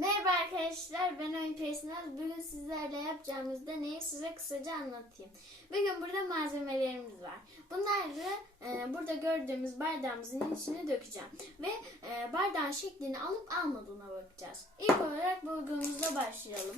Merhaba arkadaşlar ben Oyun Pesinaz. Bugün sizlerle yapacağımız deneyi size kısaca anlatayım. Bugün burada malzemelerimiz var. Bunları e, burada gördüğümüz bardağımızın içine dökeceğim. Ve e, bardağın şeklini alıp almadığına bakacağız. İlk olarak bulgurumuzla başlayalım.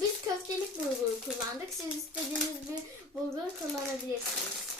Biz köftelik bulgur kullandık. Siz istediğiniz bir bulgur kullanabilirsiniz.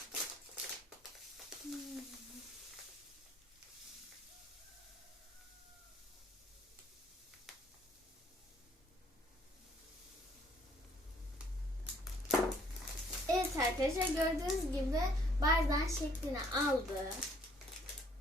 Evet arkadaşlar gördüğünüz gibi bardağın şeklini aldı.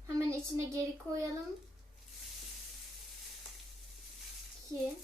Hemen içine geri koyalım. Ki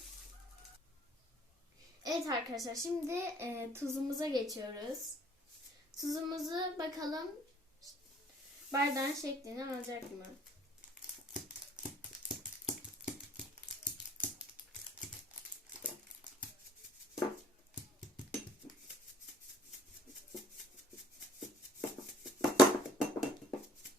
Evet arkadaşlar şimdi e, tuzumuza geçiyoruz. Tuzumuzu bakalım bardağın şeklini alacak mı?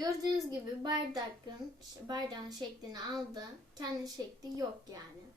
Gördüğünüz gibi bardağın bardağın şeklini aldı. Kendi şekli yok yani.